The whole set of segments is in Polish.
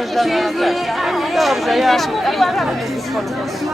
Dobrze, ja...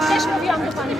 Też mówiłam do Pani i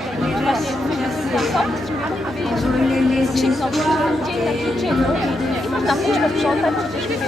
można pójść posprzątać, przecież wiesz,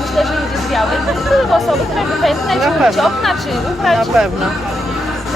myślę, że ludzie z białych, to były osoby, które by chętne, czy umyć okna, czy ubrać. Na pewno.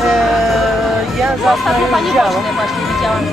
E, ja zawsze Ostatnio Pani Bożynę właśnie widziałam, że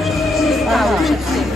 przed tym.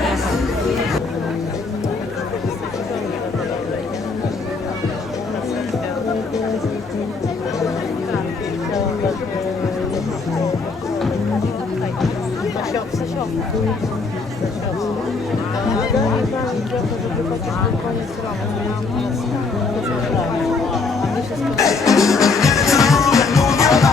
You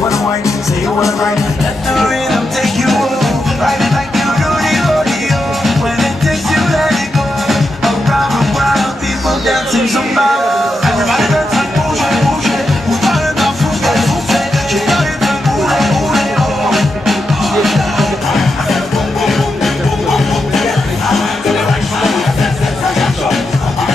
wanna wine, say you wanna grind?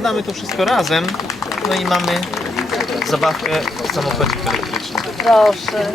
składamy to wszystko razem, no i mamy zabawkę samochodzik elektryczny. Proszę.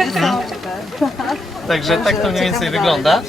Także tak to mniej więcej wygląda.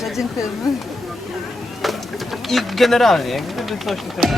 I generalnie, gdyby coś tutaj...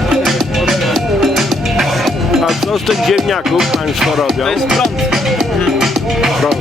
A co z tych ziemniaków Państwo robią? To jest prąd. Prąd.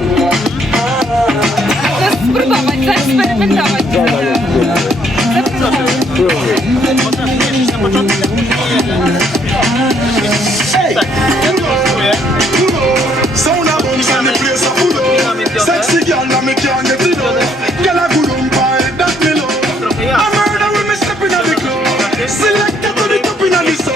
Spróbować, zaeksperymentować.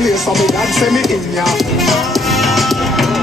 place, so me God send me in ya.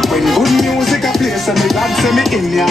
When good music a play, so me God send me in ya.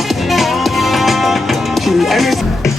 Kill.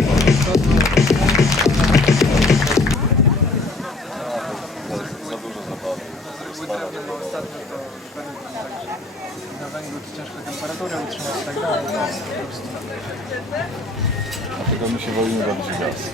Dlatego my się boimy bardziej gaz.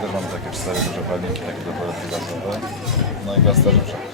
Też mamy takie cztery duże palniki, takie do gazowe. No i gaz też przepływa.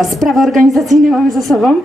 Dobra, sprawy organizacyjne mamy za sobą.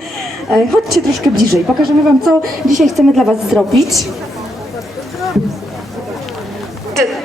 E, Chodźcie troszkę bliżej, pokażemy Wam, co dzisiaj chcemy dla Was zrobić.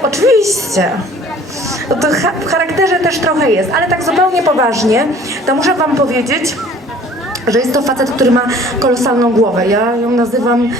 Oczywiście. No to w charakterze też trochę jest, ale tak zupełnie poważnie, to muszę Wam powiedzieć, że jest to facet, który ma kolosalną głowę. Ja ją nazywam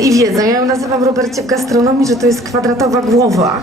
i wiedzę, ja ją nazywam Robercie w gastronomii, że to jest kwadratowa głowa.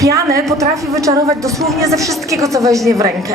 Pianę potrafi wyczarować dosłownie ze wszystkiego, co weźmie w rękę.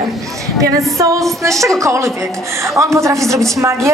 Pianę z sosny, z czegokolwiek. On potrafi zrobić magię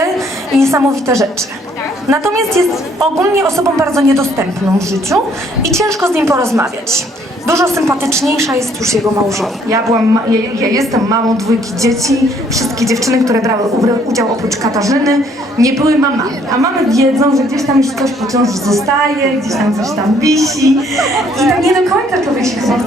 i niesamowite rzeczy. Natomiast jest ogólnie osobą bardzo niedostępną w życiu i ciężko z nim porozmawiać. Dużo sympatyczniejsza jest już jego małżonka. Ja, byłam, ja, ja jestem mamą dwójki dzieci. Wszystkie dziewczyny, które brały u- udział oprócz Katarzyny, nie były mamami. A mamy wiedzą, że gdzieś tam już coś po ciąży zostaje, gdzieś tam coś tam wisi. I tak nie do końca człowiek się chyba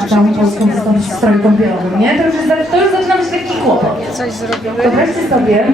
w całym polskim wystąpić w stroju kąpielowym, nie? To już, jest, to już zaczyna być lekki kłopot. Coś zrobimy. Wyobraźcie sobie,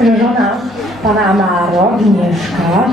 że żona pana Amaro, Agnieszka,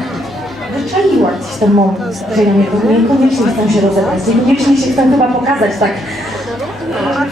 wyczaiła gdzieś ten moment, że ja nie- niekoniecznie chcą się rozebrać, niekoniecznie się chcą chyba pokazać tak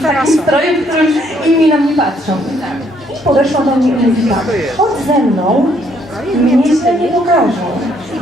takim stroju, w którym inni na mnie patrzą. I podeszła do mnie i mówi tak, chodź ze mną, mnie się nie pokażą.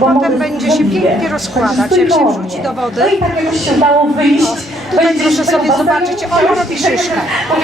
Bo potem będzie się pięknie rozkładać, jak się wrzuci do wody. No i tak jakoś się udało wyjść. Tutaj proszę sobie zobaczyć, ona robi szyszkę.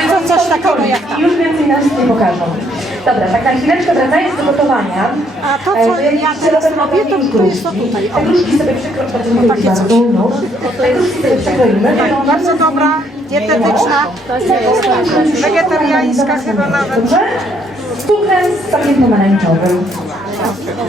To coś takiego jak tam. Już więcej nas nie pokażą. Dobra, tak na chwileczkę wracając do gotowania. A to, co ja teraz robię, to, jest to tutaj. Te gruszki sobie przykroimy. Takie coś. Te gruszki sobie przykroimy. Bardzo dobra, dietetyczna, wegetariańska chyba nawet. Dobrze? Z cukrem, z sokiem pomarańczowym.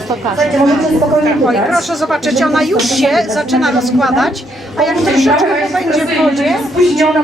Słuchajcie, możecie spokojnie Oj, pukać. proszę zobaczyć, ona już się zaczyna rozkładać, a jak troszeczkę będzie w wodzie, spóźniona,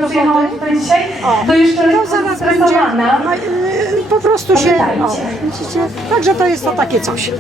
dzisiaj, to jeszcze to zaraz będzie, no, y, po prostu się, o, widzicie, także to jest to takie coś.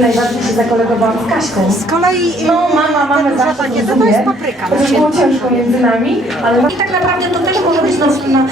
Najbardziej się zakolegowałam z Kaśką. Z kolei y, No mama, mamy zawsze takie, to, to rozumie, jest papryka. To było ciężko między nami, ale... I tak naprawdę to też może być no, na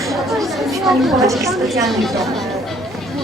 manipulować jakiś specjalny dom.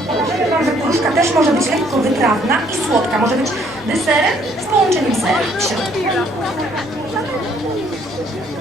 Powiem wam, że gruszka też może być lekko wytrawna i słodka. Może być deserem z połączeniem seru w środku.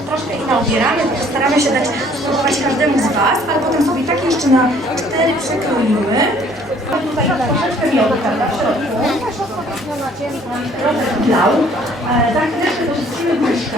Troszkę i naobieramy, staramy się dać spróbować każdemu z Was, ale potem sobie tak jeszcze na cztery przekroimy. Mam tutaj troszeczkę miodu, prawda, w środku. Trochę. E, Za chwileczkę dorzucimy gruszkę.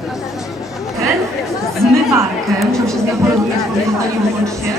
zmywarkę, musiał się z nią porozumieć, powiedzieć do niej wyłącznie.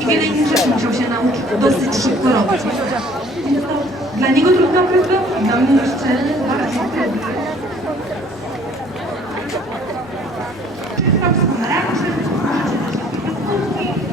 I wiele innych rzeczy musiał się nauczyć dosyć szybko robić. Dla niego trudny okres dla mnie jeszcze bardzo trudny.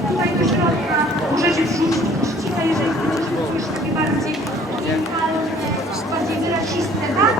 Tutaj do środka możecie wrzucić trzcinę, jeżeli chcecie już takie bardziej unikalne, bardziej wyraziste, tak?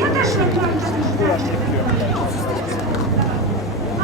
Ja też robiłam to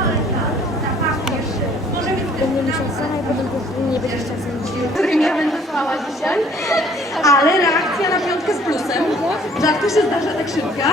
ale tak, zapachniesz. Może być którym ja będę spała dzisiaj, ale reakcja na piątkę z plusem. Rzadko się zdarza tak szybka.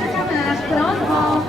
Czekamy na nasz prąd, bo...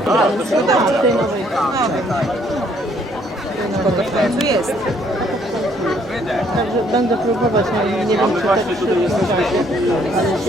Także będę próbować, no, nie wiem czy tak szybko ale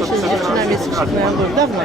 się z dziewczynami skrzyknąłem już dawno.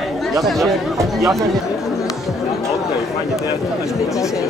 Tak się... Ile dzisiaj?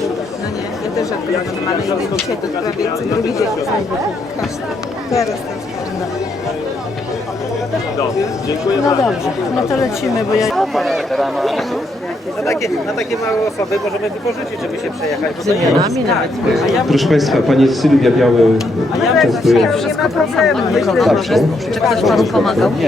No nie, ja też rzadko oglądam, ale ile dzisiaj to prawie co drugi dzień. Teraz No dobrze, no to lecimy, bo ja... Na takie, na takie małe osoby możemy wypożyczyć, żeby się przejechać. Bo to nie Nami nawet. Proszę Państwa, Pani Sylwia Biały częstuje Wszystko problemy. tarczą. Czy ktoś Panu pomagał? Mi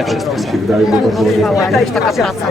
się wydaje, bo bardzo ładnie Jakaś taka praca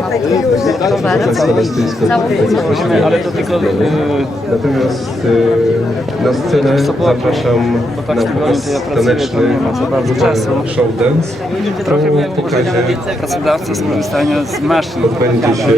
nad rowerem? palestyńską ale to tylko... Natomiast e, na scenę zapraszam na pokaz taneczny show dance. Po pokazie Pracodawca skorzystania z maszyn. odbędzie się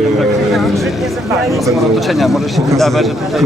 e, będą Otoczenia może się wydawać, że tutaj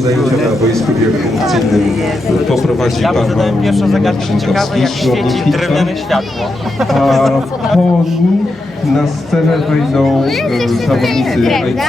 zajęcia na boisku biofunkcyjnym poprowadzi Paweł pierwszą zagadkę ciekawe, jak świeci drewniane światło. a po nich na scenę wejdą e, zawodnicy IT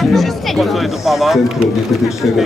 Centrum Dietetycznego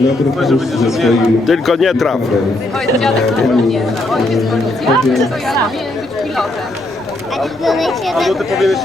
Laboratorium ze swoim Tylko nie traf.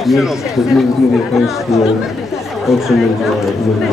Już mówię Państwu o czym będzie